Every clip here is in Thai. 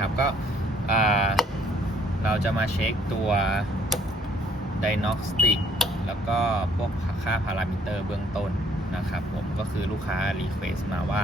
ครับ ก็เราจะมาเช็คตัว Diagnostic แล้วก็พวกค่าพารามิเตอร์เบื้องต้นนะครับผมก็คือลูกค้า Request มาว่า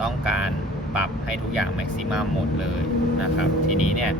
ต้องการปรับให้ทุกอย่าง Maximum หมดเลยนะครับ ทีนี้เนี่ย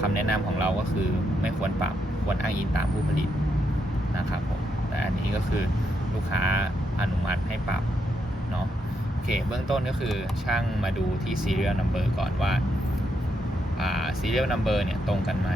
คำแนะนำของเราก็คือไม่ควรปรับควรอ้างอิงตามผู้ผลิตนะครับผมแต่อันนี้ก็คือลูกค้าอนุมัติให้ปรับเนาะ เคเบื้องต้นก็คือช่างมาดูที่ serial number ก่อนว่าอ่า serial number เนี่ยตรงกันไหม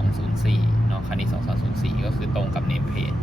2204เนาะคันนี้ 2204 ก็คือตรงกับ name plate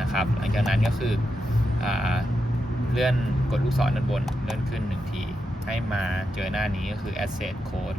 นะครับ หลังจากนั้นก็คืออ่าเลื่อนกดลูกศรด้านบนเลื่อนขึ้น1ที ให้มาเจอหน้านี้ก็คือ asset code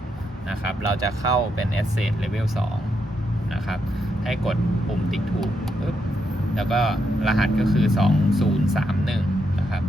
นะครับ เราจะเข้าเป็น asset level 2 นะครับ ให้กดปุ่มติ๊กถูกปึ๊บแล้วก็รหัสก็คือ 2031 นะครับ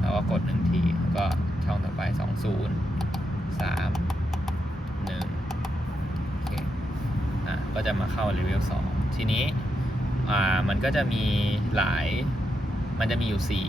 แล้วก็กดหนึ่งทีแล้วก็ช่องต่อไปสองศูนย์สามหนึ่งโอเคอะ ก็จะมาเข้าเลเวลสองทีนี้มันก็จะมีหลาย มันจะมีอยู่สี่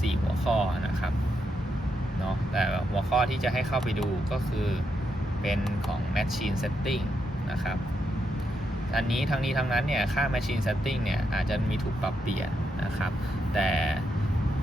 สี่หัวข้อนะครับ เนาะ แต่หัวข้อที่จะให้เข้าไปดูก็คือเป็นของ Machine Setting นะครับ อันนี้ทั้งนี้ทั้งนั้นเนี่ย ค่า Machine Setting เนี่ย อาจจะมีถูกปรับเปลี่ยนนะครับ แต่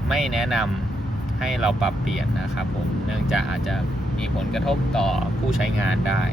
ไม่แนะนำให้เราปรับเปลี่ยนนะครับผม เนื่องจากอาจจะมีผลกระทบต่อผู้ใช้งานได้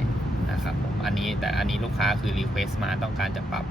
นะครับผมอันนี้แต่อันนี้ลูกค้าคือ Request มาต้องการจะปรับ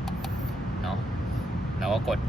เนาะเราก็กด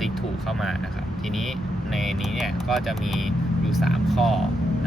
ติ๊กถูกเข้ามานะครับ ทีนี้ในนี้เนี่ยก็จะมีอยู่ 3 ข้อ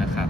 นะครับ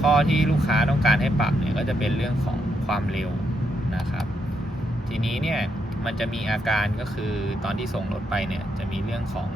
ข้อที่ลูกค้าต้องการให้ปรับเนี่ยก็จะเป็นเรื่องของความเร็วนะครับ ทีนี้เนี่ยมันจะมีอาการก็คือตอนที่ส่งรถไปเนี่ยจะมีเรื่องของ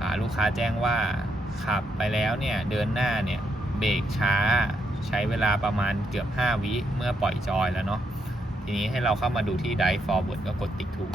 อลูกค้าแจ้งว่าขับไปแล้วเนี่ยเดินหน้าเนี่ยเบรกช้า ใช้เวลาประมาณเกือบ 5 วิเมื่อปล่อยจอยแล้วเนาะทีนี้ให้เราเข้ามาดูที่ Dive Forward ก็กดติ๊กถูก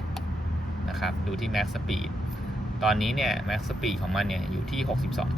นะครับดูที่ Max Speed ตอนนี้เนี่ย Max Speed ของมันเนี่ยอยู่ที่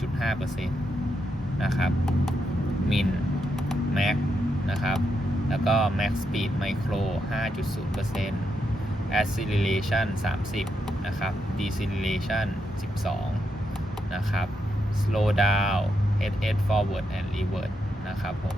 62.5%นะครับ Min Max นะครับ แล้วก็ Max Speed Micro 5.0% Acceleration 30 นะครับ Deceleration 12 นะครับ Slow down Head Head Forward and Reverse นะครับผม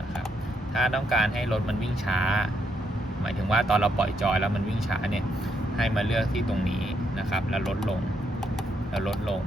นะครับถ้าต้องการให้รถมันวิ่งช้า หมายถึงว่าตอนเราปล่อยจอยแล้วมันวิ่งช้าเนี่ยให้มาเลือกที่ตรงนี้นะครับ แล้วลดลงแล้วลดลง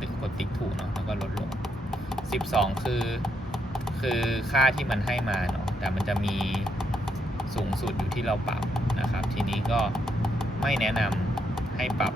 ติ๊กกดติ๊กถูกเนาะแล้วก็ลดลง 12 คือ คือค่าที่มันให้มาเนาะแต่มันจะมีสูงสุดอยู่ที่เราปรับนะครับ ทีนี้ก็ไม่แนะนำให้ปรับ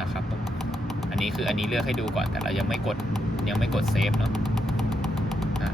นะครับ อันนี้คืออันนี้เลือกให้ดูก่อนแต่เรายังไม่กด ยังไม่กดเซฟเนาะอะ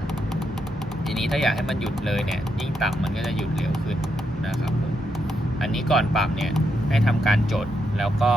ทีนี้ถ้าอยากให้มันหยุดเลยเนี่ย ยิ่งต่ำมันก็จะหยุดเร็วขึ้นนะครับผมอันนี้ก่อนปรับเนี่ยให้ทำการจดแล้วก็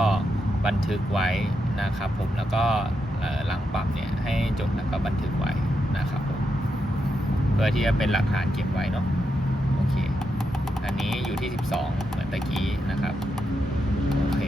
บันทึกไว้นะครับผมแล้วก็หลังปรับเนี่ยให้จดแล้วก็บันทึกไว้นะครับผมเพื่อที่จะเป็นหลักฐานเก็บไว้เนาะโอเค อันนี้อยู่ที่ 12 เหมือนตะกี้นะครับโอเค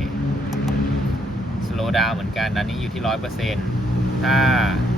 slow down เหมือนกันอันนี้อยู่ที่ 100% ถ้า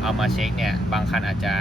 เอามาเช็คเนี่ย บางคันอาจจะ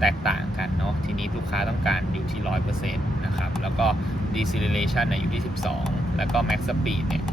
แตกต่างกันเนาะ ทีนี้ลูกค้าต้องการอยู่ที่ 100%นะครับ แล้วก็ deceleration เนี่ยอยู่ที่ 12 แล้วก็ max speed เนี่ย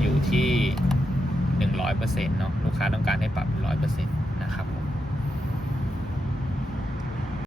อยู่ที่ 100%เนาะ ลูกค้าต้องการให้ปรับ 100%